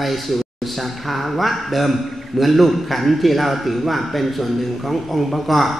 ไปสู่สภาวะเดิม เหมือนลูกขันที่เราถือว่าเป็นส่วนหนึ่งขององค์ประกอบ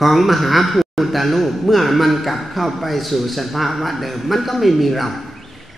ของมหาภูตารูปเมื่อมันกลับเข้าไปสู่สภาวะเดิม มันก็ไม่มีเรา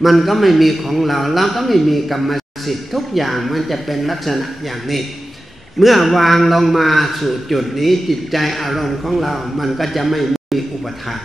มันก็ไม่มีของเราเราก็ไม่มีกรรมสิทธิ์ทุกอย่างมันจะเป็นลักษณะอย่างนี้ เมื่อวางลงมาสู่จุดนี้จิตใจอารมณ์ของเรา มันก็จะไม่มีอุปทาน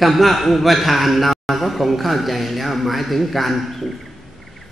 คำว่าอุปทานเราก็คงเข้าใจแล้วหมายถึงการผูก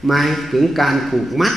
หมายถึงการผูกมัด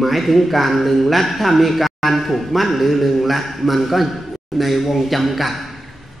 หมายถึงการลึงลัด ถ้ามีการผูกมัดหรือลึงลัด มันก็ในวงจำกัด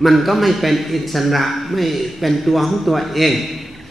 มันก็ไม่เป็นอิสระไม่เป็นตัวของตัวเอง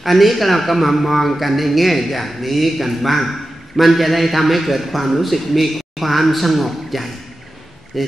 อันนี้ก็เราก็มามองกันในแง่อย่างนี้กันบ้าง มันจะได้ทำให้เกิดความรู้สึกมีความสงบใจ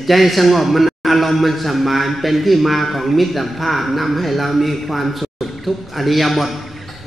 ใจสงบมันอารมณ์มันสมานเป็นที่มาของมิตรภาพนำให้เรามีความสุขทุกอริยบท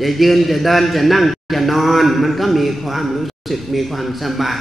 จะยืนจะเดินจะนั่งจะนอน มันก็มีความรู้สึกมีความสบาย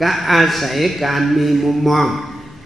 ก็อาศัยการมีมุมมอง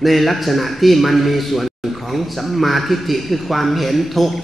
ในลักษณะที่มันมีส่วนของสัมมาทิฏฐิคือความเห็นทุกข์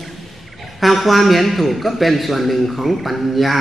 ถ้าความเห็นถูกก็เป็นส่วนหนึ่งของปัญญา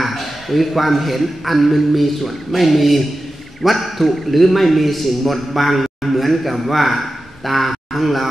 หรือความเห็นอันมันมีส่วนไม่มีวัตถุหรือไม่มีสิ่งบดบังเหมือนกับว่าตาของเรา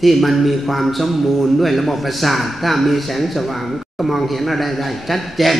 ที่มันมีความสมบูรณ์ด้วยระบบประสาท ถ้ามีแสงสว่าง ก็มองเห็นอะไรได้ชัดเจน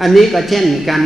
อันนี้ก็เช่นกัน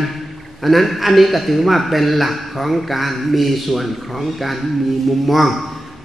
อันนั้นอันนี้ก็ถือว่าเป็นหลักของการมีส่วนของการมีมุมมอง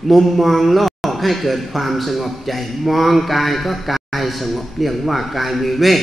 มุมมองโลกให้เกิดความสงบใจ มองกายก็กายสงบเรียกว่ากายมีเวท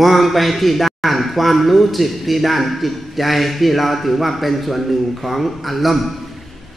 มองไปที่ด้านความรู้สึกที่ด้านจิตใจที่เราถือว่าเป็นส่วนหนึ่งของอารมณ์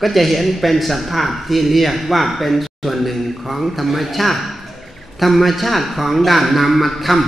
ก็จะเห็นเป็นสภาพที่เรียกว่าเป็นส่วนหนึ่งของธรรมชาติ ธรรมชาติของด้านนามธรรม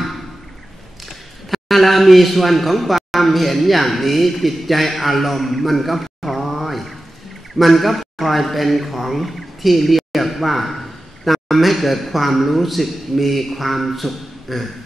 ถ้าเรามีส่วนของความเห็นอย่างนี้จิตใจอารมณ์ มันก็พลอย มันก็พลอยเป็นของที่เรียกว่าทำให้เกิดความรู้สึกมีความสุข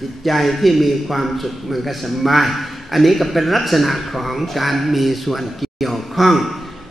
จิตใจที่มีความสุขมันก็สบาย อันนี้ก็เป็นลักษณะของการมีส่วนเกี่ยวข้อง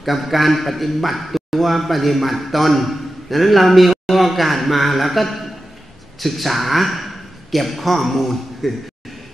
กับการปฏิบัติตัวปฏิบัติตนดังนั้นเรามีโอกาสมาแล้วก็ ศึกษาเก็บข้อมูล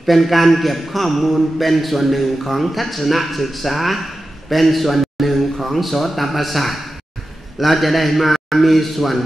เป็นการเก็บข้อมูลเป็นส่วนหนึ่งของทัศนศึกษา เป็นส่วนหนึ่งของโสตประสาทเราจะได้มามีส่วน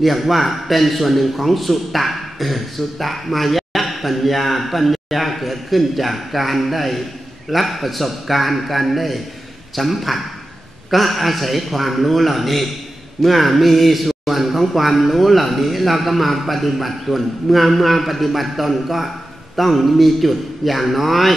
เรียกว่าเป็นส่วนหนึ่งของสุตะสุตตะมายะปัญญาปัญญาเกิดขึ้นจากการได้รับประสบการณ์การได้สัมผัส ก็อาศัยความรู้เหล่านี้ เมื่อมีส่วน ส่วนของความรู้เหล่านี้เราก็มาปฏิบัติตน เมื่อมาปฏิบัติตนก็ต้องมีจุดอย่างน้อย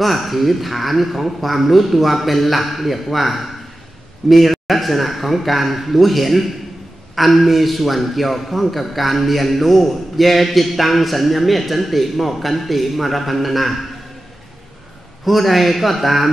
ก็ถือฐานของความรู้ตัวเป็นหลักเรียกว่า มีลักษณะของการรู้เห็น อันมีส่วนเกี่ยวข้องกับการเรียนรู้เยจิตตังสัญญเมตสันติโมกันติมารพันนา ผู้ใดก็ตาม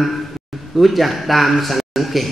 รู้จักตามสังเกต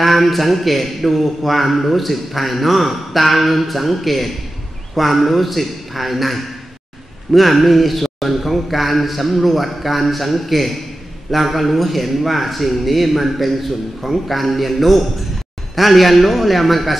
ตามสังเกตดูความรู้สึกภายนอก ตามสังเกตความรู้สึกภายใน เมื่อมีส่วนของการสำรวจการสังเกต เราก็รู้เห็นว่าสิ่งนี้มันเป็นส่วนของการเรียนรู้ ถ้าเรียนรู้แล้วมันก็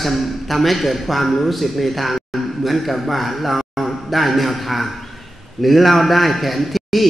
ทำให้เกิดความรู้สึกในทาง เหมือนกับว่าเราได้แนวทาง หรือเราได้แผนที่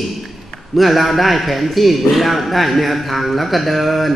เมื่อเราได้แผนที่หรือเราได้แนวทางแล้วก็เดิน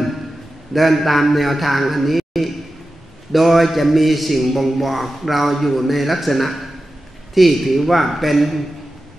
เดินตามแนวทางอันนี้ โดยจะมีสิ่งบ่งบอกเราอยู่ในลักษณะ ที่ถือว่าเป็น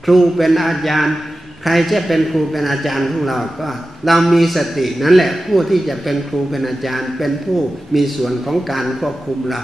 ครูเป็นอาจารย์ ใครจะเป็นครูเป็นอาจารย์ของเราก็ เรามีสตินั่นแหละผู้ที่จะเป็นครูเป็นอาจารย์ เป็นผู้มีส่วนของการควบคุมเรา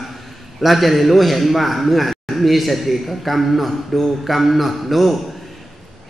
เราจะได้รู้เห็นว่าเมื่อมีสติก็กำหนดดูกำหนดรู้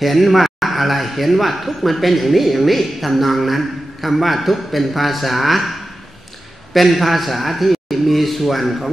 เห็นว่าอะไรเห็นว่าทุกมันเป็นอย่างนี้อย่างนี้ทำนองนั้น คำว่าทุกเป็นภาษา เป็นภาษาที่มีส่วนของ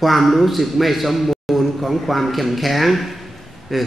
ความรู้สึกไม่สมบูรณ์ของความเข้มแข็ง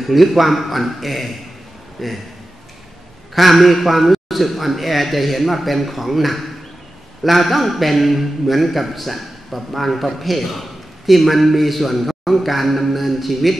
หรือความอ่อนแอถ้ามีความรู้สึกอ่อนแอจะเห็นว่าเป็นของหนัก เราต้องเป็นเหมือนกับสัตว์บางประเภท ที่มันมีส่วนของการดำเนินชีวิต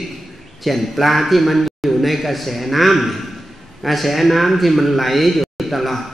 เช่นปลาที่มันอยู่ในกระแสน้ำกระแสน้ำที่มันไหลอยู่ตลอด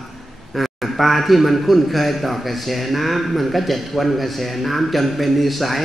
ปลาที่มันคุ้นเคยต่อกระแสน้ำมันก็จะทวนกระแสน้ำจนเป็นนิสัย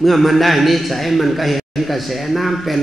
เมื่อมันได้นิสัยมันก็เห็นกระแสน้ำเป็น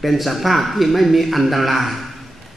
เป็นสภาพที่ไม่มีอันตรายเ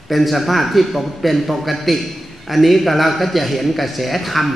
เป็นสภาพที่เป็นปกติ อันนี้ก็เราก็จะเห็นกระแสธรรม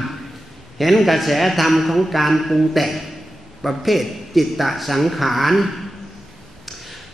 เห็นกระแสธรรมของการปรุงแต่งประเภทจิตตสังขาร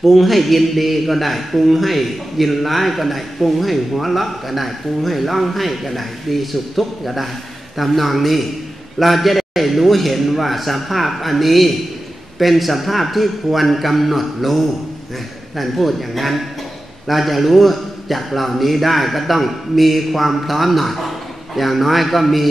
ปรุงให้ยินดีก็ได้ ปรุงให้ยินร้ายก็ได้ ปรุงให้หัวเราะก็ได้ ปรุงให้ร้องให้ก็ได้ ดีสุขทุกข์ก็ได้ทำนองนี้ เราจะได้รู้เห็นว่าสภาพอันนี้เป็นสภาพที่ควรกำหนดรู้ท่านพูดอย่างนั้น เราจะรู้จากเหล่านี้ได้ก็ต้องมีความพร้อมหน่อย อย่างน้อยก็มี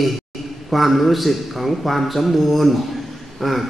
ความรู้สึกของความสมบูรณ์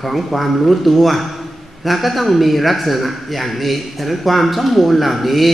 ของความรู้ตัว เราก็ต้องมีลักษณะอย่างนี้ฉะนั้นความสมบูรณ์เหล่านี้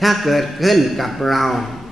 ถ้าเกิดขึ้นกับเรา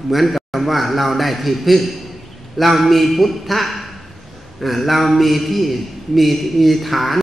เหมือนกับว่าเราได้ที่พึ่ง เรามีพุทธะเรามีที่มีมีฐาน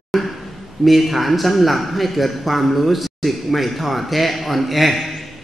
มีฐานสำหรับให้เกิดความรู้สึกไม่ท้อแท้อ่อนแอ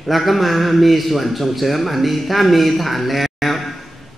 เราก็มามีส่วนส่งเสริมอันนี้ถ้ามีฐานแล้ว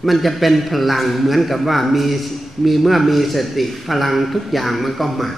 มันจะเป็นพลังเหมือนกับว่ามีมีเมื่อมีสติพลังทุกอย่างมันก็มา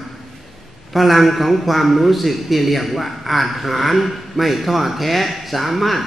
พลังของความรู้สึกที่เรียกว่าอาจหารไม่ท้อแท้สามารถ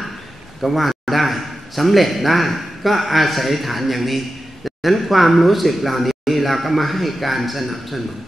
ก็ว่าได้สำเร็จได้ก็อาศัยฐานอย่างนี้ดังนั้นความรู้สึกเหล่านี้เราก็มาให้การสนับสนุน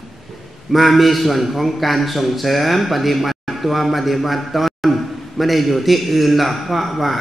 มามีส่วนของการส่งเสริมปฏิบัติตัวปฏิบัติตนไม่ได้อยู่ที่อื่นหรอกเพราะว่า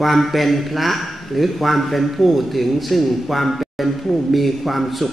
ความเป็นพระหรือความเป็นผู้ถึงซึ่งความเป็นผู้มีความสุข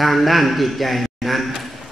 ทางด้านจิตใจ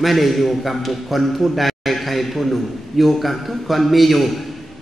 ไม่ได้อยู่กับบุคคลผู้ใดใครผู้หนึ่ง อยู่กับทุกคนมีอยู่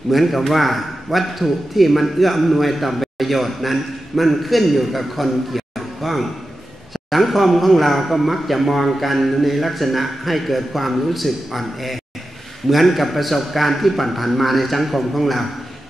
เหมือนกับว่าวัตถุที่มันเอื้ออำนวยต่อประโยชน์นั้น มันขึ้นอยู่กับคนเกี่ยวข้อง สังคมของเราก็มักจะมองกันในลักษณะให้เกิดความรู้สึกอ่อนแอ เหมือนกับประสบการณ์ที่ผ่านๆมาในสังคมของเรา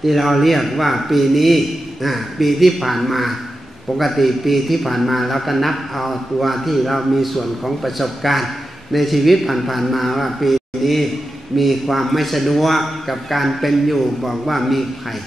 ที่เราเรียกว่าปีนี้ปีที่ผ่านมาปกติปีที่ผ่านมาเราก็นับเอาตัวที่เรามีส่วนของประสบการณ์ ในชีวิตผ่านๆมาว่าปีนี้มีความไม่สะดวกกับการเป็นอยู่บอกว่ามีภัย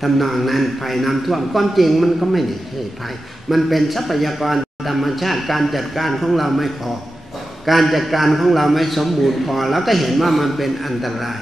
ทำนองนั้นภัยน้ำท่วมก้อนจริงมันก็ไม่ใช่ภัย มันเป็นทรัพยากรธรรมชาติการจัดการของเราไม่พอ การจัดการของเราไม่สมบูรณ์พอแล้วก็เห็นว่ามันเป็นอันตราย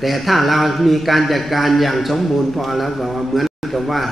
แต่ถ้าเรามีการจัดการอย่างสมบูรณ์พอแล้วก็เหมือนกับว่า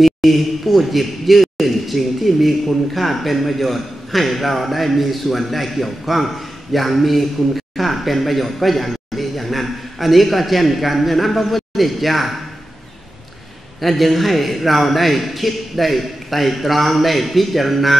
มีผู้หยิบยื่นสิ่งที่มีคุณค่าเป็นประโยชน์ ให้เราได้มีส่วนได้เกี่ยวข้อง อย่างมีคุณค่าเป็นประโยชน์ก็อย่างนี้อย่างนั้น อันนี้ก็เช่นกันดังนั้นพระพุทธเจ้าท่านจึงให้เราได้คิดได้ไต่ตรองได้พิจารณา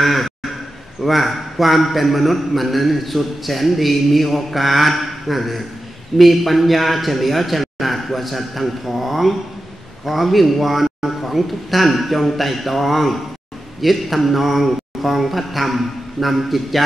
ว่าความเป็นมนุษย์มันนั้นสุดแสนดีมีโอกาสนั่นเองมีปัญญาเฉลียวฉลาดกว่าสัตว์ทั้งผอง ขอวิ่งวอนของทุกท่านจงไต่ตรอง ยึดทำนอง คองพระธรรมนำจิตใจ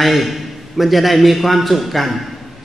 มันจะได้มีความสุขกัน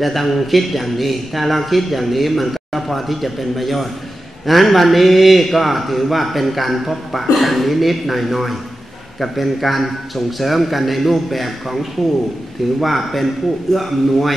จะต้องคิดอย่างนี้ ถ้าเราคิดอย่างนี้มันก็พอที่จะเป็นประโยชน์ดังนั้นวันนี้ก็ถือว่าเป็นการพบปะกันนิดๆหน่อยๆก็เป็นการส่งเสริมกันในรูปแบบของผู้ ถือว่าเป็นผู้เอื้ออำนวย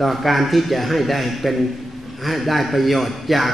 ต่อการที่จะให้ได้เป็นให้ได้ประโยชน์จาก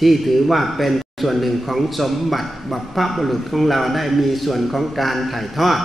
ที่ถือว่าเป็นส่วนหนึ่งของสมบัติบัพพบุรุษของเราได้มีส่วนของการถ่ายทอด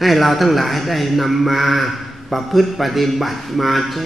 ให้เราทั้งหลายได้นำมาประพฤติปฏิบัติมาใช้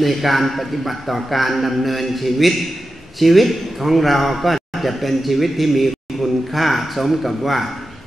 ในการปฏิบัติต่อการดำเนินชีวิต ชีวิตของเราก็จะเป็นชีวิตที่มีคุณค่าสมกับว่า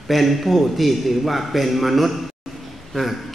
เป็นผู้ที่ถือว่าเป็นมนุษย์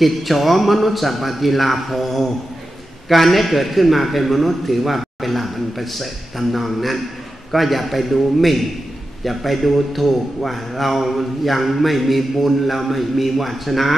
กิจฉอมนุษย์สัพพิลาโภการได้เกิดขึ้นมาเป็นมนุษย์ถือว่าเป็นลาภันประเสริฐทำนองนั้น ก็อย่าไปดูหมิ่น อย่าไปดูถูกว่าเรายังไม่มีบุญเราไม่มีวาสนา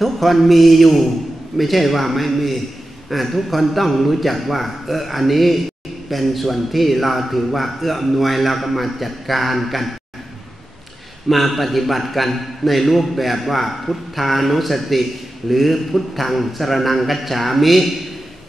ทุกคนมีอยู่ ไม่ใช่ว่าไม่มีทุกคนต้องรู้จักว่า เอออันนี้เป็นส่วนที่เราถือว่าเอื้ออำนวยเราก็มาจัดการกัน มาปฏิบัติกันในรูปแบบว่าพุทธานุสติ หรือพุทธังสรนังกัจฉามิ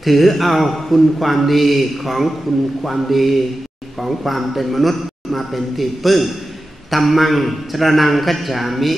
ถือเอาคุณความดีของคุณความดี ของความเป็นมนุษย์มาเป็นที่พึ่งธรรมังชรนังคัจฉามิ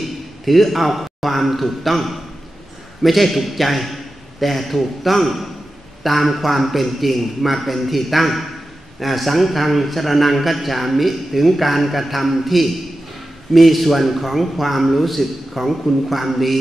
ถือเอาความถูกต้อง ไม่ใช่ถูกใจ แต่ถูกต้องตามความเป็นจริงมาเป็นที่ตั้ง สังฆังชรนังคัจฉามิถึงการกระทำที่มีส่วนของความรู้สึกของคุณความดี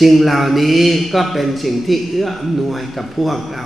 สิ่งเหล่านี้ก็เป็นสิ่งที่เอื้ออำนวยกับพวกเรา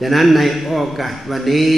ดังนั้นในโอกาสวันนี้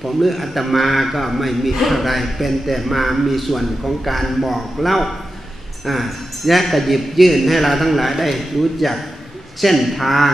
ผมหรืออาตมาก็ไม่มีอะไรเป็นแต่มามีส่วนของการบอกเล่าและกระยิบยื่นให้เราทั้งหลายได้รู้จักเส้นทาง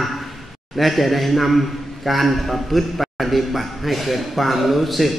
และจะได้นำการประพฤติปฏิบัติให้เกิดความรู้สึก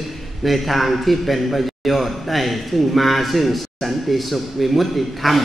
ในทางที่เป็นประโยชน์ได้ซึ่งมาซึ่งสันติสุขวิมุตติธรรม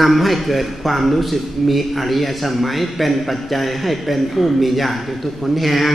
นำให้เกิดความรู้สึกมีอริยสมัยเป็นปัจจัยให้เป็นผู้มีญาติทุกคนแห่ง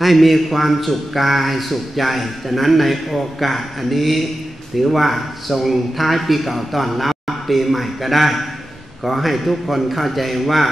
ให้มีความสุขกายสุขใจฉะนั้นในโอกาสอันนี้ถือว่าส่งท้ายปีเก่าต้อนรับปีใหม่ก็ได้ ขอให้ทุกคนเข้าใจว่า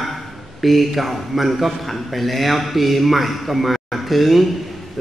ปีเก่ามันก็ผ่านไปแล้ว ปีใหม่ก็มาถึง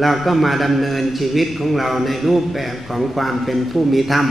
เราก็มาดำเนินชีวิตของเราในรูปแบบของความเป็นผู้มีธรรม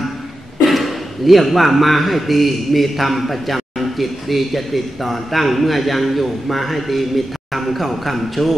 เรียกว่ามาให้ดีมีธรรมประจำจิตดีจะติดต่อตั้งเมื่อยังอยู่มาให้ดีมีธรรมเข้าคำชู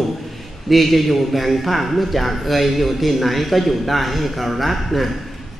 ดีจะอยู่แบ่งภาคเมื่อจากเอ่ยอยู่ที่ไหนก็อยู่ได้ให้เขารักนะ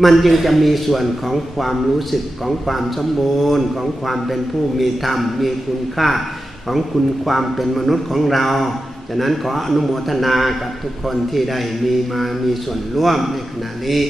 มันจึงจะมีส่วนของความรู้สึกของความสมบูรณ์ของความเป็นผู้มีธรรม มีคุณค่าของคุณความเป็นมนุษย์ของเราฉะนั้นขออนุโมทนากับทุกคนที่ได้มีมามีส่วนร่วมในขณะนี้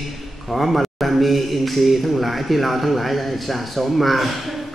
ขอมา มีอินทรีย์ทั้งหลายที่เราทั้งหลายได้สะสมมา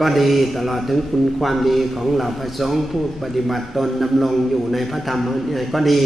ก็ดีตลอดถึงคุณความดีของเราพระสงฆ์ผู้ปฏิบัติตนดำรงอยู่ในพระธรรมนี่ก็ดี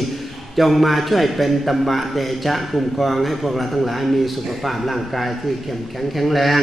จงมาช่วยเป็นตบะเดชะคุ้มครองให้พวกเราทั้งหลายมีสุขภาพร่างกายที่เข้มแข็งแข็งแรง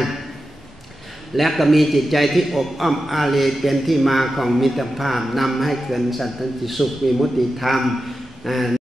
และก็มีจิตใจที่อบอ้อมอารีเป็นที่มาของมิตรภาพนำให้เกิดสันติสุขมีมุติธรรม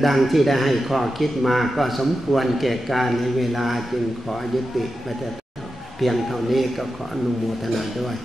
ดังที่ได้ให้ข้อคิดมาก็สมควรแก่การในเวลาจึงขอยุติไปแต่เพียงเท่านี้ก็ขออนุโมทนาด้วย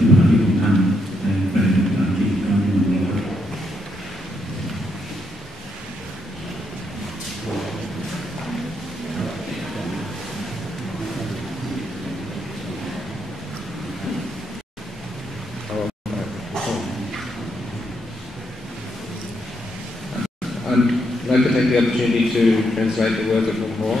the opportunity to translate the words of Rumor.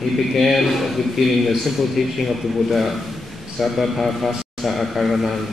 He began with giving the simple teaching of the Buddha, Sabba Pāpasa Akaranam,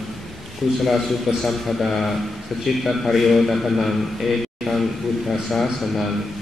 Kusalassa Upasampada, Sachitta Pariyodapanam, Ekam Buddha Sasanam,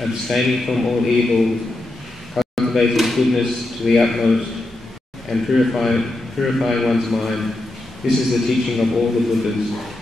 abstaining from all evil, cultivating goodness to the utmost, and purifying, purifying one's mind. This is the teaching of all the Buddhas.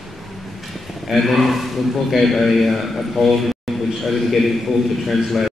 And then Luang Por gave a, uh, a poem which I didn't get in full to translate,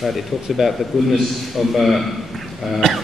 but it talks about the goodness of uh, uh,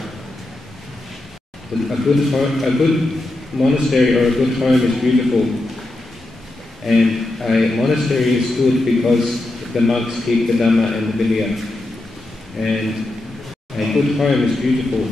a good home, a good monastery or a good home is beautiful, and a monastery is good because the monks keep the Dhamma and the Vinaya, and a good home is beautiful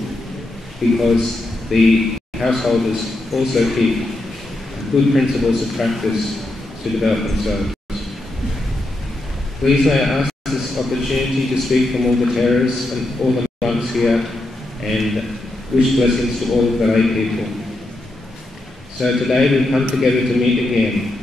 because the householders also keep good principles of practice to develop themselves. Please I ask this opportunity to speak from all the theras and all the monks here and wish blessings to all the lay people. So today we've come together to meet again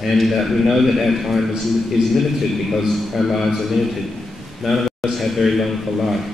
and uh, we know that our time is, is limited because our lives are limited. None of us have very long for life.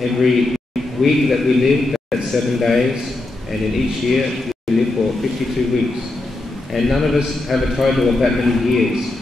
Every week that we live, that's seven days, and in each year we live for 52 weeks. And none of us have a total of that many years.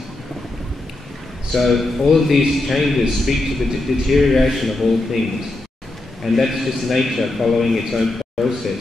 So all of these changes speak to the deterioration of all things. And that's just nature following its own process.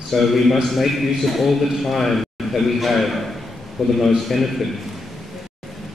So we must make use of all the time that we have for the most benefit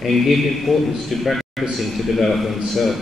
and give importance to practicing to develop oneself.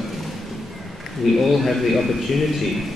We all have the opportunity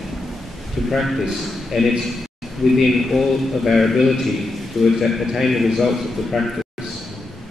to practice and it's within all of our ability to attain the results of the practice.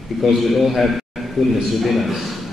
because we all have goodness within us.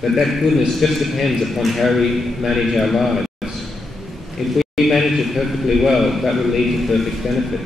But that goodness just depends upon how we manage our lives. If we manage it perfectly well, that will lead to perfect benefit.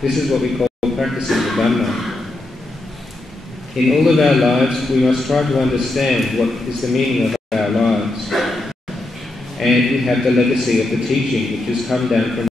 This is what we call practicing the Dhamma. In all of our lives, we must try to understand what is the meaning of our lives. And we have the legacy of the teaching which has come down from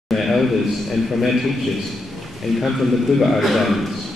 and from our teachers and come from the Kruba Ajahns.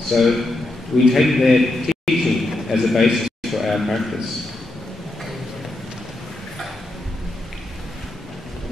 So we take their teaching as a basis for our practice.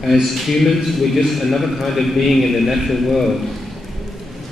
As humans, we're just another kind of being in the natural world.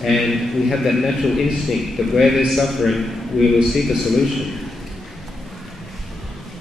And we have that natural instinct that where there's suffering, we will seek a solution.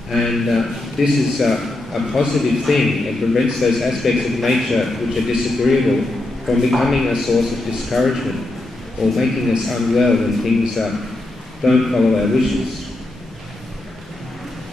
And uh, this is uh, a positive thing. It prevents those aspects of nature which are disagreeable from becoming a source of discouragement or making us unwell when things uh, don't follow our wishes.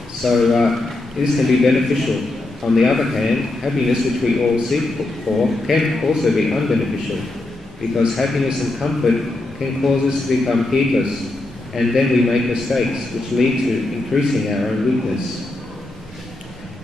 So uh, this can be beneficial. On the other hand, happiness which we all seek for can also be unbeneficial because happiness and comfort can cause us to become heedless and then we make mistakes which lead to increasing our own weakness.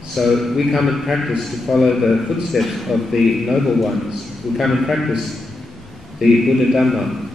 So we come and practice to follow the footsteps of the noble ones. Come and practice the Buddha Dhamma.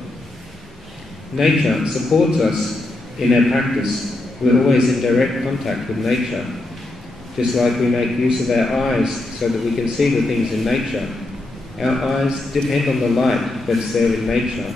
Nature supports us in our practice we're always in direct contact with nature. Just like we make use of our eyes so that we can see the things in nature. Our eyes depend on the light that's there in nature.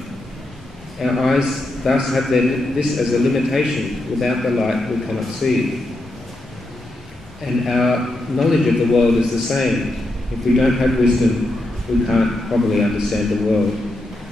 Our eyes thus have this as a limitation. Without the light, we cannot see. And our knowledge of the world is the same. If we don't have wisdom, we can't properly understand the world.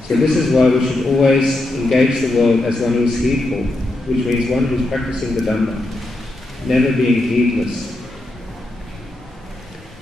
So this is why we should always engage the world as one who is heedful, which means one who's practicing the Dhamma, never being heedless.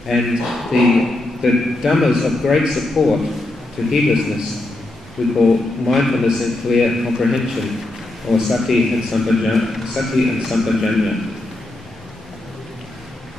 And the, the Dhammas of great support to heedlessness we call mindfulness and clear comprehension, or sati and sampajanya. Sati and sampajanya.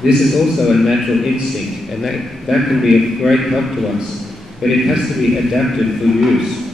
This is also a natural instinct, and that, that can be of great help to us, but it has to be adapted for use.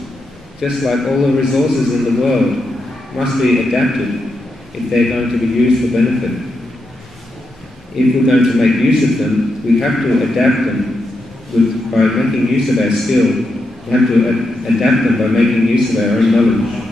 Just like all the resources in the world must be adapted if they're going to be used for benefit. If we're going to make use of them, we have to adapt them with, by making use of our skill. We have to ad- adapt them by making use of our own knowledge.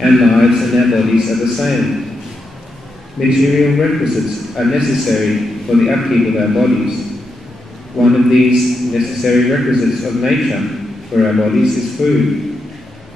Our lives and our bodies are the same. Material requisites are necessary for the upkeep of our bodies. One of these necessary requisites of nature for our bodies is food.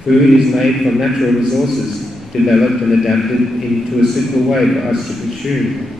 Food is made from natural resources, developed and adapted into a suitable way for us to consume.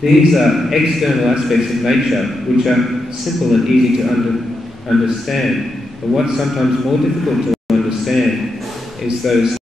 These are external aspects of nature which are simple and easy to under, understand. But what's sometimes more difficult to understand is those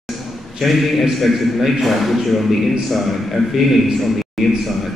changing aspects of nature which are on the inside, our feelings on the inside.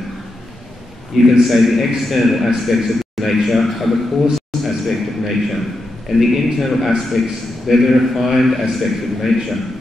You can say the external aspects of nature are the coarse aspect of nature, and the internal aspects they're the refined aspect of nature.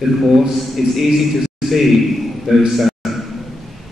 The course, it's easy to see those uh,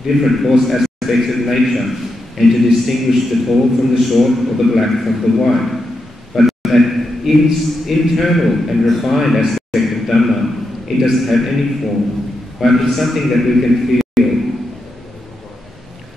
different coarse aspects of nature and to distinguish the tall from the short or the black from the white. But that in, internal and refined aspect of Dhamma, it doesn't have any form, but it's something that we can feel.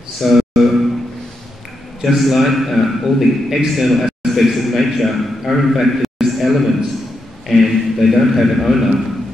So, just like uh, all the external aspects of nature are in fact just elements and they don't have an owner,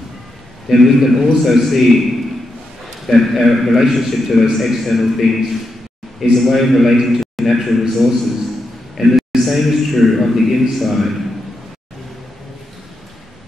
then we can also see that our relationship to those external things is a way of relating to natural resources. And the same is true of the inside.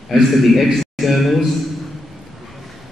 As for the externals,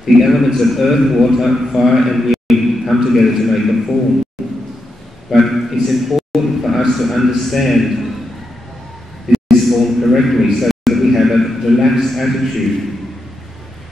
the elements of earth, water, fire, and wind come together to make a form. But it's important for us to understand this form correctly so that we have a relaxed attitude.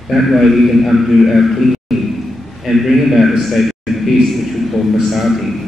That way we can undo our clinging and bring about a state of peace which we call passaddhi.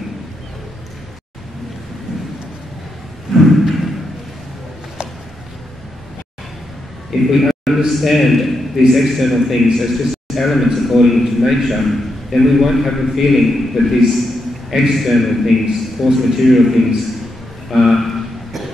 If we understand these external things as just elements according to nature, then we won't have a feeling that these external things, coarse material things, are,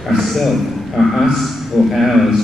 are self, are us or ours,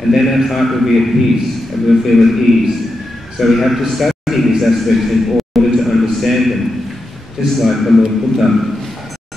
and then our heart will be at peace and we'll feel at ease. So we have to study these aspects in order to understand them, just like the Lord Buddha.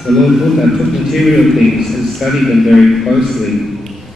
The Lord Buddha took material things and studied them very closely,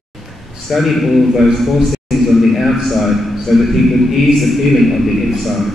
studied all those four things on the outside so that he could ease the feeling on the inside.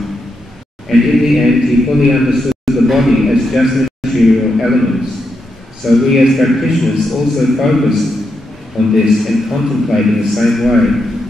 And in the end, he fully understood the body as just material elements. So we as practitioners also focus on this and contemplate in the same way.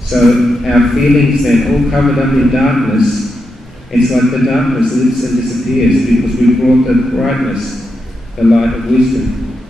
So our feelings then all covered up in darkness, it's like the darkness lifts and disappears because we brought the brightness, the light of wisdom.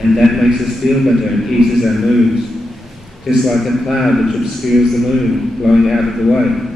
And that makes us feel better and eases our moods. Just like a cloud which obscures the moon blowing out of the way.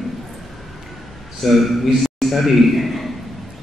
So we study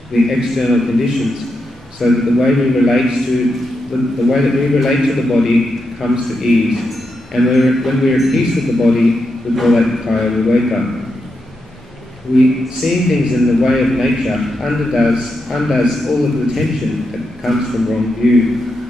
the external conditions so that the way we relate to the, the way that we relate to the body comes to ease. And when we're at peace with the body, we call that kaya viveka. We seeing things in the way of nature undoes, undoes all of the tension that comes from wrong view.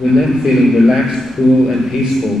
We're then feeling relaxed, cool and peaceful,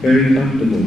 very comfortable.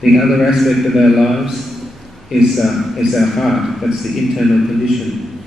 The other aspect of our lives is, uh, is our heart, that's the internal condition.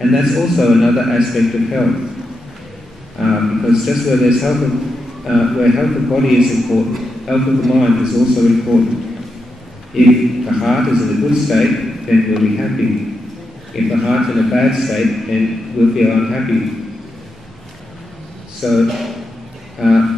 And that's also another aspect of health. Um, because just where there's health of, uh, where health of body is important, health of the mind is also important. If the heart is in a good state, then we'll be happy. If the heart's in a bad state, then we'll feel unhappy. So, uh,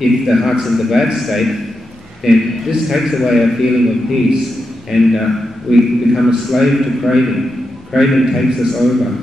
if the heart's in the bad state, then this takes away our feeling of peace and uh, we become a slave to craving. Craving takes us over.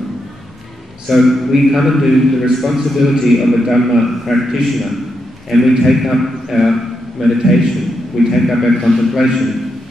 So we come and do the responsibility of a Dhamma practitioner and we take up our meditation, we take up our contemplation,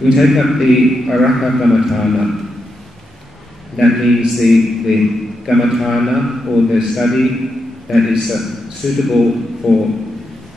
we take up the Arakkha Kammatthana. That means the, the Kammatthana or the study that is uh, suitable for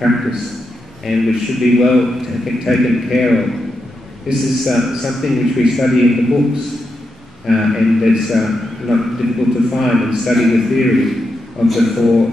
practice and which should be well t- taken care of. This is uh, something which we study in the books, uh, and it's uh, not difficult to find and study the theory of the four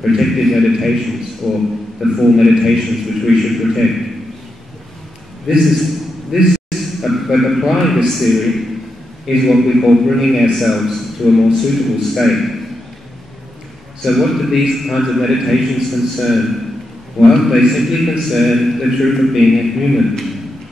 protective meditations or the four meditations which we should protect. This is this, but applying this theory is what we call bringing ourselves to a more suitable state. So, what do these kinds of meditations concern? Well, they simply concern the truth of being a human.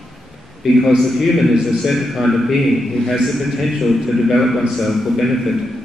Because the human is a certain kind of being who has the potential to develop oneself for benefit.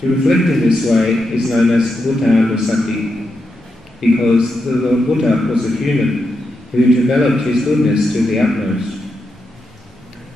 To reflect in this way is known as Buddha because the Lord Buddha was a human who developed his goodness to the utmost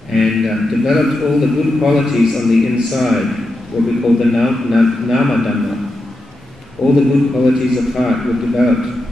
and uh, developed all the good qualities on the inside, what we call the na- na- Nama Dhamma. All the good qualities of heart were developed.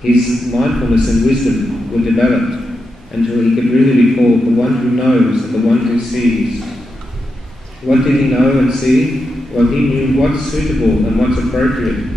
His mindfulness and wisdom were developed until he could really be called the one who knows and the one who sees. What did he know and see? Well, he knew what's suitable and what's appropriate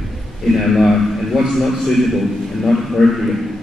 in our life and what's not suitable and not appropriate.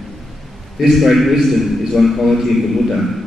This great wisdom is one quality of the Buddha.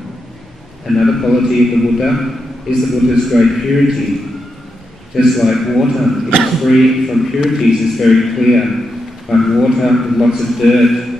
Another quality of the Buddha is the Buddha's great purity. Just like water, free from purities, is very clear, but water with lots of dirt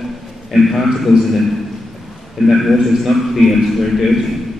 and particles in it, and that water is not clear, it's very dirty.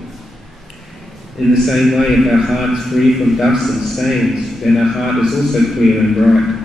In the same way, if our heart is free from dust and stains, then our heart is also clear and bright.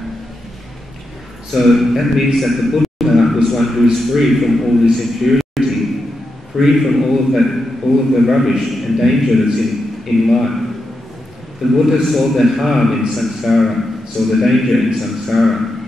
So that means that the Buddha was one who is free from all this impurity, free from all of that, all of the rubbish and danger that's in, in life. The Buddha saw the harm in samsara, saw the danger in samsara.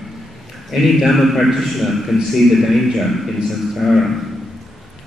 Any Dhamma practitioner can see the danger in samsara,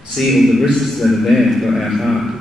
see all the risks that are there for our heart.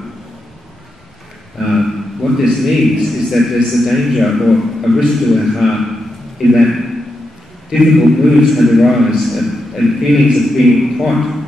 Uh, what this means is that there's a danger or a risk to our heart in that difficult moods can arise and, and feelings of being hot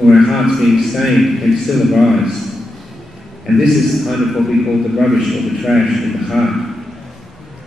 or our hearts being stained can still arise. And this is kind of what we call the rubbish or the trash in the heart.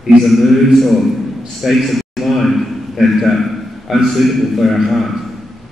These are moods or states of mind that are unsuitable for our heart.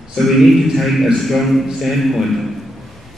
So we need to take a strong standpoint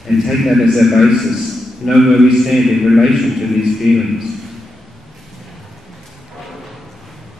and take that as our basis, know where we stand in relation to these feelings.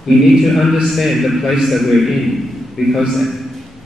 We need to understand the place that we're in because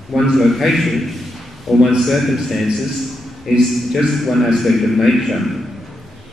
one's location or one's circumstances is just one aspect of nature,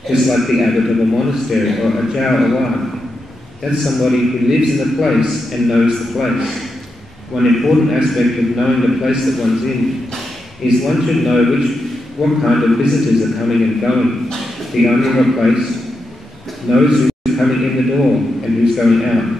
just like the abbot of a monastery or a Jao Awad. That's somebody who lives in the place and knows the place. One important aspect of knowing the place that one's in is one should know which what kind of visitors are coming and going. The owner of a place knows who's coming in the door and who's going out.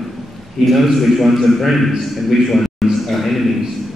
He knows which ones are friends and which ones are enemies,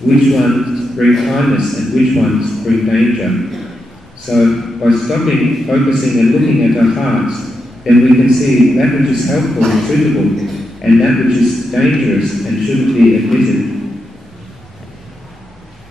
which ones bring kindness and which ones bring danger. So by stopping, focusing and looking at our hearts, then we can see that which is helpful and suitable and that which is dangerous and shouldn't be admitted.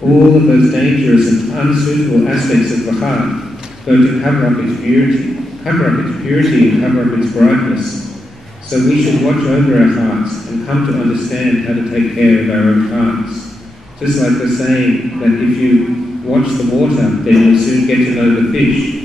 All of those dangerous and unsuitable aspects of the heart go to cover up its purity, cover up its purity and cover up its brightness. So we should watch over our hearts and come to understand how to take care of our own hearts. Just like the saying that if you watch the water, then you'll soon get to know the fish.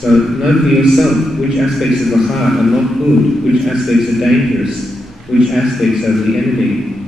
So know for yourself which aspects of the heart are not good, which aspects are dangerous, which aspects are the enemy.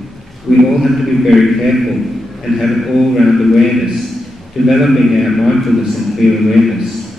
We all have to be very careful and have an all-round awareness, developing our mindfulness and clear awareness.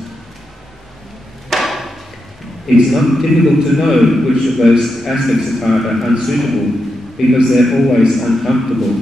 It's not difficult to know which of those aspects of heart are unsuitable because they're always uncomfortable.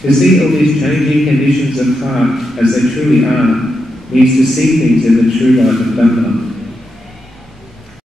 To see all these changing conditions of heart as they truly are means to see things in the true light of Dhamma.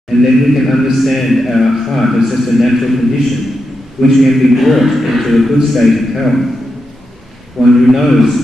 And then we can understand our heart as just a natural condition, which can be brought into a good state of health. One who knows,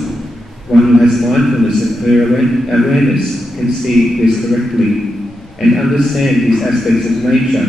one who has mindfulness and clear awareness can see this correctly and understand these aspects of nature,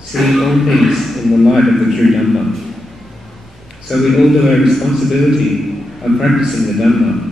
seeing all things in the light of the true Dhamma. So we all do our responsibility of practicing the Dhamma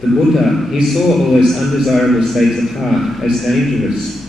the Buddha, he saw all those undesirable states of heart as dangerous.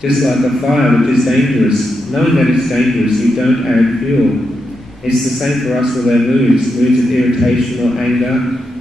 Just like a fire which is dangerous, knowing that it's dangerous, you don't add fuel. It's the same for us with our moods, moods of irritation or anger,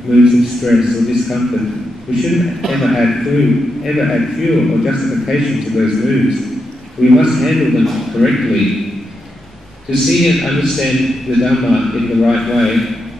moods of stress or discomfort. We shouldn't ever add food, ever add fuel or justification to those moods. We must handle them correctly. To see and understand the Dhamma in the right way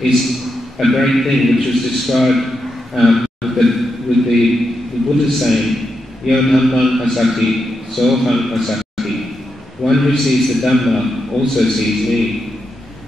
is a great thing which was described um, with, the, with the, the Buddha saying, Yo Dhamman Asati, Soham Asati. One who sees the Dhamma also sees me.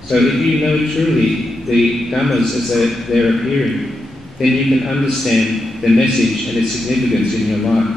So if you know truly the Dhammas as they're, they're appearing, then you can understand the message and its significance in your life.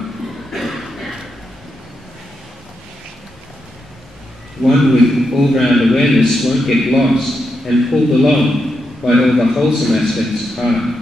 One with all-round awareness won't get lost and pulled along by all the wholesome aspects of heart.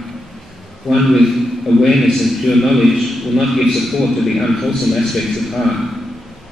One with awareness and pure knowledge will not give support to the unwholesome aspects of heart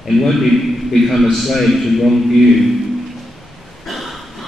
and won't be, become a slave to wrong view.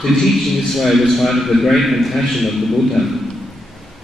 To teach in this way was part of the great compassion of the Buddha.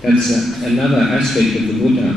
That's a, another aspect of the Buddha.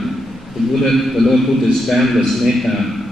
The Buddha, the Lord Buddha's boundless metta.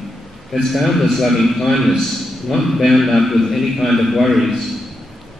That's boundless loving kindness, not bound up with any kind of worries.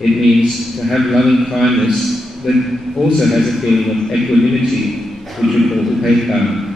It means to have loving kindness that also has a feeling of equanimity, which we call upekkha.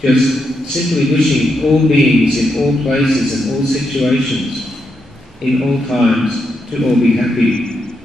Just simply wishing all beings in all places and all situations, in all times, to all be happy.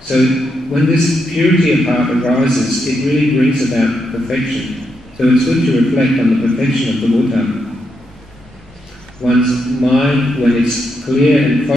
So when this purity of heart arises, it really brings about perfection. So it's good to reflect on the perfection of the Buddha. One's mind, when it's clear and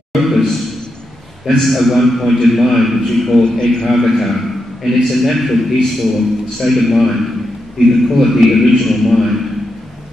that's a one-pointed mind which we call ekaggata, and it's a natural, peaceful state of mind. We can call it the original mind.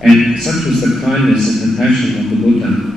And such was the kindness and compassion of the Buddha.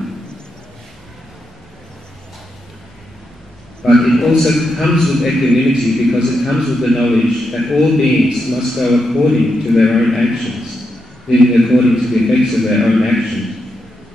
But it also comes with equanimity because it comes with the knowledge that all beings must go according to their own actions, living according to the effects of their own actions.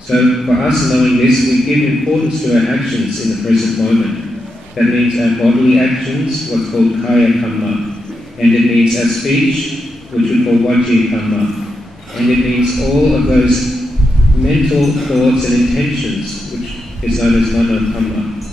So for us knowing this, we give importance to our actions in the present moment. That means our bodily actions, what's called kaya kamma. And it means our speech, which we call vaci kamma. And it means all of those mental thoughts and intentions, which is known as mano kamma.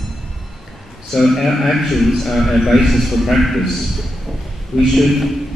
So our actions are our basis for practice. We should,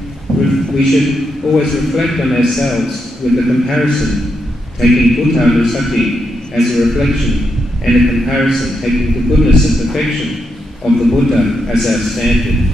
we should always reflect on ourselves with the comparison taking Buddha Nusati as a reflection and a comparison taking the goodness and perfection of the Buddha as our standard.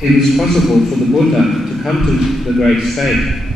It was possible for the Buddha to come to the great state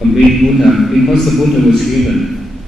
of being Buddha because the Buddha was human.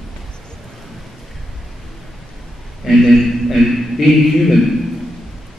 And then, and being human,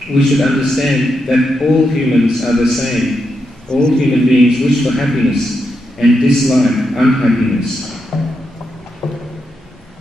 we should understand that all humans are the same. All human beings wish for happiness and dislike unhappiness.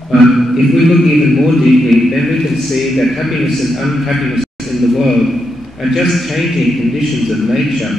But if we look even more deeply, then we can see that happiness and unhappiness in the world are just changing conditions of nature,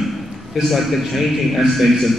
just like the changing aspects of,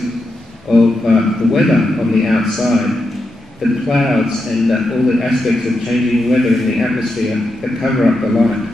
of uh, the weather on the outside, the clouds and uh, all the aspects of changing weather in the atmosphere that cover up the light.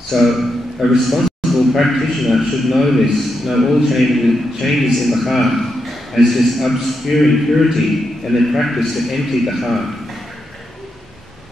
So a responsible practitioner should know this, know all changes, in the heart as this obscure impurity and then practice to empty the heart.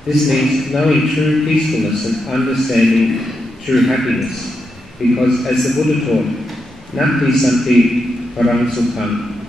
This means knowing true peacefulness and understanding true happiness. Because as the Buddha taught, Nati Santi Parang Sukham,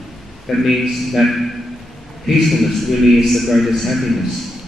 that means that peacefulness really is the greatest happiness.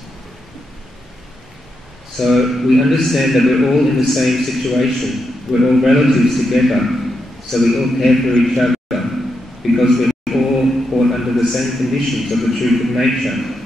So we understand that we're all in the same situation. We're all relatives together. So we all care for each other because we're all caught under the same conditions of the truth of nature.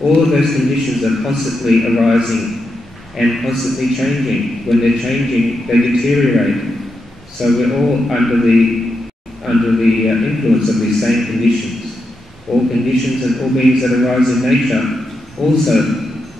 All of those conditions are constantly arising and constantly changing. When they're changing, they deteriorate. So we're all under the under the uh, influence of these same conditions. All conditions and all beings that arise in nature also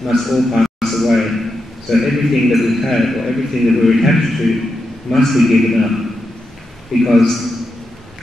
must all pass So everything that we have or everything that we're attached to must be given up. Because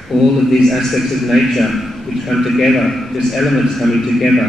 all of these aspects of nature which come together, just elements coming together,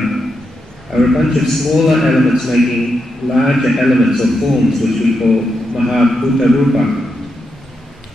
are a bunch of smaller elements making larger elements or forms which we call Mahabhuta Rupa.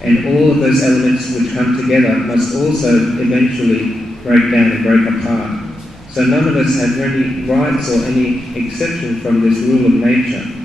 And all of those elements which come together must also eventually break down and break apart. So none of us have any rights or any exception from this rule of nature.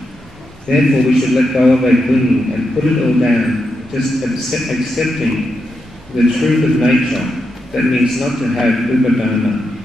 Therefore we should let go of our clinging and put it all down, just accept, accepting the truth of nature. That means not to have upadana.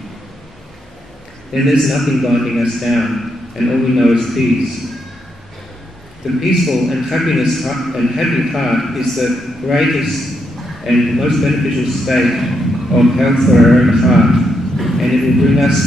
Then there's nothing binding us down, and all we know is peace. The peaceful and happiness and happy heart is the greatest and most beneficial state of health for our own heart, and it will bring us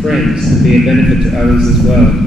friends and be a benefit to others as well.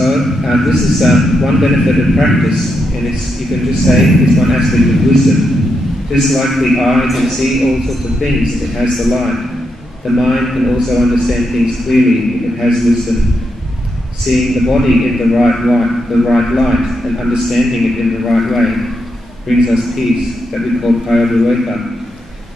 So uh, this is uh, one benefit of practice, and it's you can just say it's one aspect of wisdom. Just like the eye can see all sorts of things, it has the light. The mind can also understand things clearly if it has wisdom seeing the body in the right light, the right light, and understanding it in the right way brings us peace that we call kaya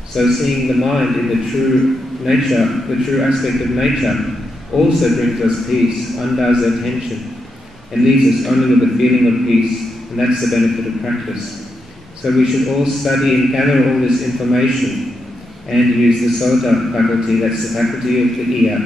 So seeing the mind in the true nature, the true aspect of nature, also brings us peace, undoes our tension, and leaves us only with a feeling of peace, and that's the benefit of practice. So we should all study and gather all this information and use the sota faculty, that's the faculty of the ear,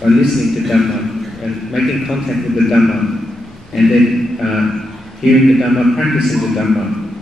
by listening to Dhamma and making contact with the Dhamma, and then uh, hearing the Dhamma, practicing the Dhamma,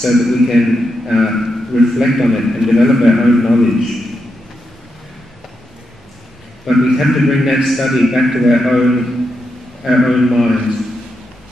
so that we can uh, reflect on it and develop our own knowledge. But we have to bring that study back to our own, our own minds.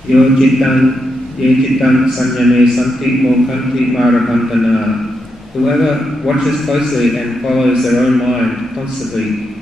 Yo cittang, ye cittang sanyame santi mokanti marakantana. Whoever watches closely and follows their own mind constantly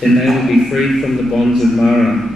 then they will be freed from the bonds of Mara.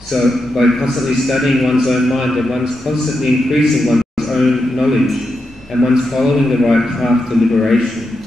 So, by constantly studying one's own mind, and one's constantly increasing one's own knowledge, and one's following the right path to liberation.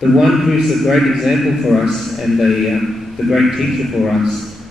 The one who's a great example for us and the, uh, the great teacher for us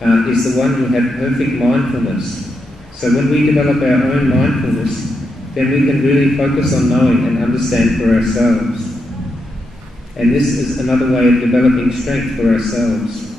uh, is the one who had perfect mindfulness. So, when we develop our own mindfulness, then we can really focus on knowing and understand for ourselves. And this is another way of developing strength for ourselves.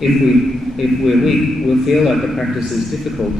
If, we, if we're weak, we'll feel like the practice is difficult.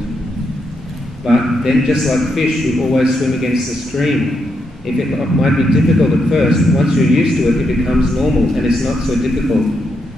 But then, just like fish, we always swim against the stream. If it might be difficult at first, once you're used to it, it becomes normal and it's not so difficult.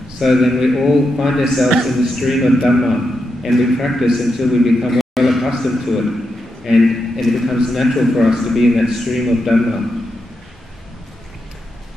So then we all find ourselves in the stream of Dhamma and we practice until we become well accustomed to it. and, and it becomes natural for us to be in that stream of Dhamma.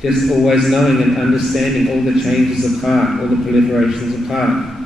Just always knowing and understanding all the changes of heart, all the proliferations of heart.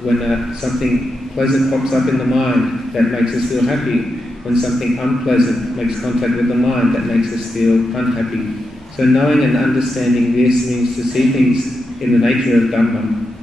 When uh, something pleasant pops up in the mind, that makes us feel happy. When something unpleasant makes contact with the mind, that makes us feel unhappy. So knowing and understanding this means to see things in the nature of Dhamma.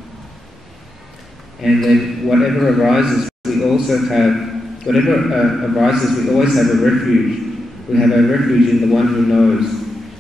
And then whatever arises, we also have, whatever uh, arises, we always have a refuge. We have a refuge in the one who knows.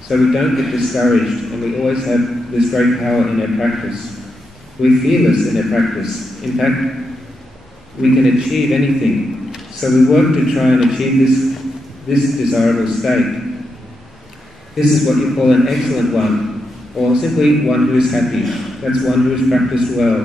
So we don't get discouraged and we always have this great power in our practice. We're fearless in our practice. In fact, we can achieve anything. So we work to try and achieve this, this desirable state. This is what you call an excellent one, or simply one who is happy. That's one who has practiced well,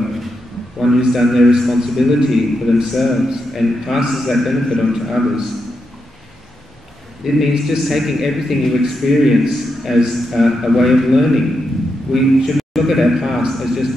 one who's done their responsibility for themselves and passes that benefit on to others. It means just taking everything you experience as a, a way of learning. We should look at our past as just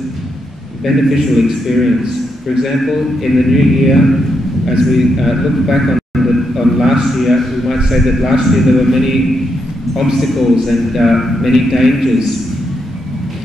beneficial experience. For example, in the new year, as we uh, look back on, the, on last year, we might say that last year there were many obstacles and uh, many dangers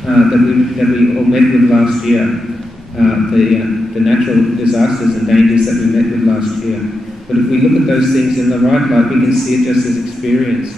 uh, that, we, that we all met with last year, uh, the, uh, the natural disasters and dangers that we met with last year. But if we look at those things in the right light, we can see it just as experience,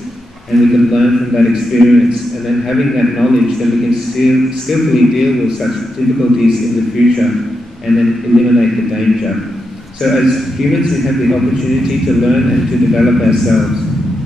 and we can learn from that experience. And then having that knowledge, then we can still, skillfully deal with such difficulties in the future, and then eliminate the danger. So as humans, we have the opportunity to learn and to develop ourselves.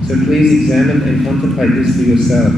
So please examine and contemplate this for yourself.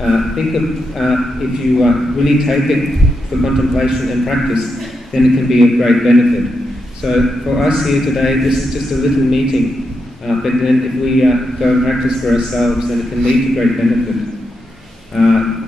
Uh, think of uh, if you uh, really take it for contemplation and practice, then it can be of great benefit. So for us here today, this is just a little meeting, uh, but then if we uh, go and practice for ourselves, then it can lead to great benefit.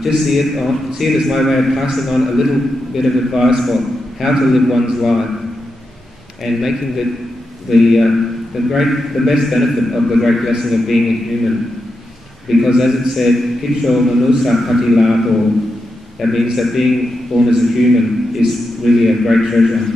Just see it, on, see it as my way of passing on a little bit of advice for how to live one's life and making the the, uh, the great, the best benefit of the great blessing of being a human. Because as it said, that means that being born as a human is really a great treasure.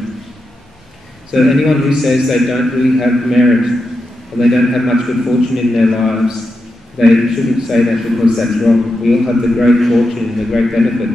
So anyone who says they don't really have merit, or they don't have much good fortune in their lives, they shouldn't say that because that's wrong. We all have the great fortune, the great benefit,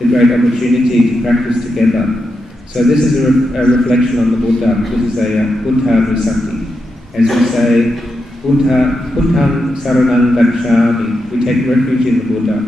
the great opportunity to practice together. So this is a, re a, reflection on the Buddha. This is a uh, Buddha Visakti. As we say, Buddha, Buddham Saranam Gacchami. We take refuge in the Buddha,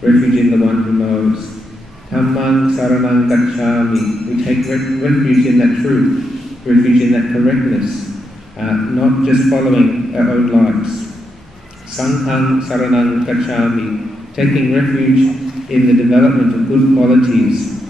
refuge in the one who knows. Dhammang Saranam Gacchami. We take re refuge in that truth, refuge in that correctness, uh, not just following our own likes. Sanghang Saranam Gacchami. Taking refuge in the development of good qualities,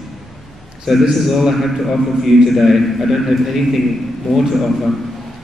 so this is all I have to offer for you today. I don't have anything more to offer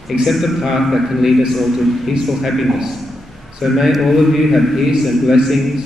except a path that can lead us all to peaceful happiness. So may all of you have peace and blessings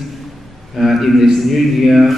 uh, in this new year.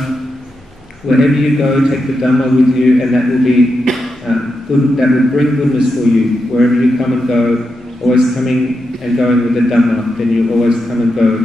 Wherever you go, take the Dhamma with you, and that will be uh, good. That will bring goodness for you. Wherever you come and go, always coming and going with the Dhamma, then you always come and go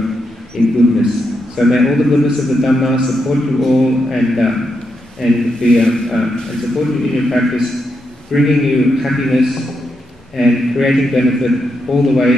in goodness. So may all the goodness of the Dhamma support you all and. Uh, and be uh, uh, and support you in your practice, bringing you happiness and creating benefit all the way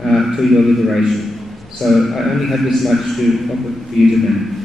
uh, to your liberation. So I only have this much to offer for you today.